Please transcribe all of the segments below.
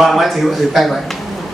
วางไว้ถือถือแป้งไว้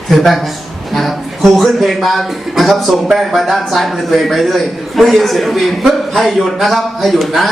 ถือแป้งไว้นะครับครูขึ้นเพลงมานะครับส่งแป้งมาด้านซ้ายมือตัวเองไปเรื่อยเมื่อยินเสียงดนตรีปึ๊บให้หยุดนะครับ ให้หยุดนะ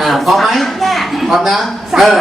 อ่าพร้อมไหมพร้อมนะเออ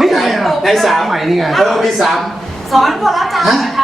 นี่ไงในสามใหม่นี่ไงเออมีสามสอนพอแล้วจ้า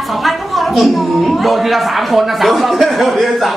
สองอันก็พอแล้วพี่น้องโดนทีละสามคนนะสาเดี๋ยมวรอบเดี๋ยวเดี๋ยวสาม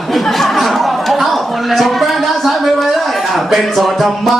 เอ้าส่งแป้งด้านซ้ายมือไปเลยอ่าเป็นโสดทำไม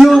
อยู่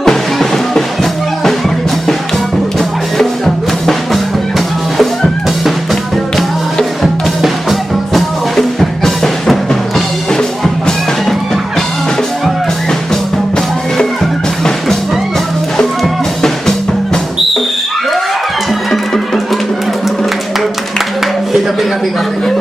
ปิดครับปิดครับปิดครับ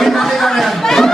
ปิดครับปิดครับปิดครับ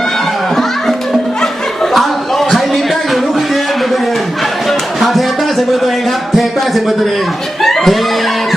อะใครมีแป้งอยู่ลุกขึ้นยืนลุกขึ้นยืนอะเทแป้งใส่มือตัวเองครับ เทแป้งใส่มือตัวเองเทเท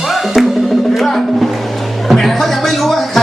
เห็นป่ะแหมเขายังไม่รู้ว่าใคร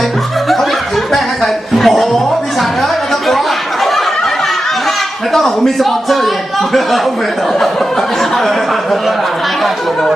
เขาจะถือแป้งให้ใครโอ้โหพี่ชายเอ้ยไม่ต้องกลัวไม่ต้องผมมีสปอนเซอร์อยู่ ไม่ต้องไม่ต้อง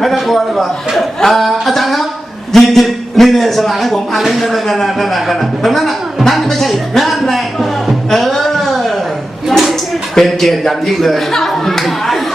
ไม่ต้องกลัวเลยป่ะอ่าอาจารย์ครับหยิบหยิบนี่เนี่ยสลากให้ผมอ่านนั่นนั่นนั่นนั่นนั่นนั่นตรงนั้นน่ะนั่นไม่ใช่นั่นแหละเออ เป็นเกียรติอย่างยิ่งเลย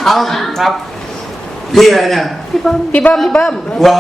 เอาครับพี่อะไรเนี่ยพี่เบิ้มพี่เบิ้มเหวา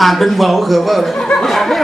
อ่านเป็นเหวาคือว่า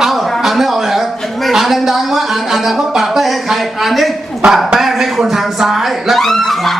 เอาอ่านไม่ออกเลยครับอ่านดังๆว่าอ่านอ่านดังว่าปากแป้งให้ใคร อ่านนี่ปะแป้งให้คนทางซ้ายและคนทางขวา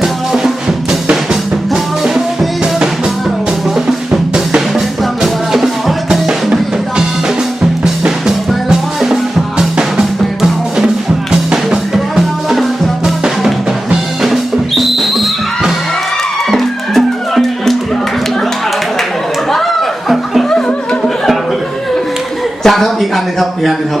จานครับอีกอันหนึงครับอีกอันหนึงครับ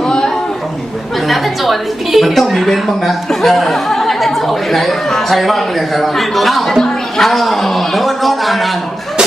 มันแล้วแต่โจทย์พี่มันต้องมีเว้นบ้างนะเออแล้วแต่โจทย์ไหนใครบ้างเนี่ยใครบ้างอ้าวอ้าวแล้ววันนอนอ่านอ่าน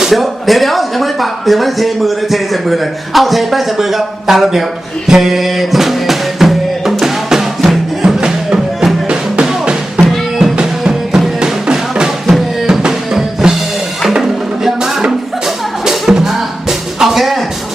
เดี๋ยวเดี๋ยวเดี๋ยวยังไม่ได้ปรับยังไม่ได้เทมือเลยเทใส่มือเลยเอ้าเทแป้งใส่มือครับตามระเบียบเทเทเทเยี่ยมมาก อะโอเค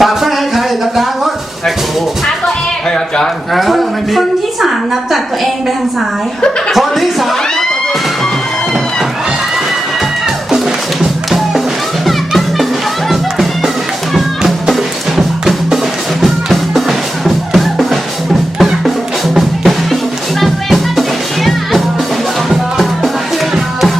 ปากแป้งให้ใครดังๆวะ ให้ครูหาตัวเอง ให้อาจารย์ อ่าไม่มีคนที่สามนับจากตัวเองไปทางซ้ายค่ะ คนที่สามนะ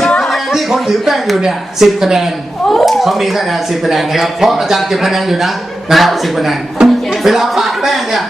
สิบคะแนนที่คนถือแป้งอยู่เนี่ยสิบคะแนนเขามีคะแนนสิบคะแนนนะครับเพราะอาจารย์เก็บคะแนนอยู่นะนะครับสิบคะแนนเวลาปาดแป้งเนี่ย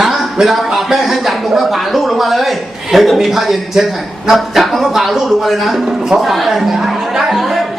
นะเวลาปาดแป้งให้จับตรงหน้าผากลูกลงมาเลยเดี๋ยวจะมีผ้าเย็นเช็ดให้นับจับตรงหน้าผากลูกลงมาเลยนะขอปาดแป้งกัน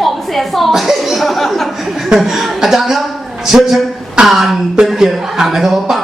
ผมเสียทรงอาจารย์ครับเชิญเชิญอ่านเป็นเกียรติอ่านหนะครับว่าปาด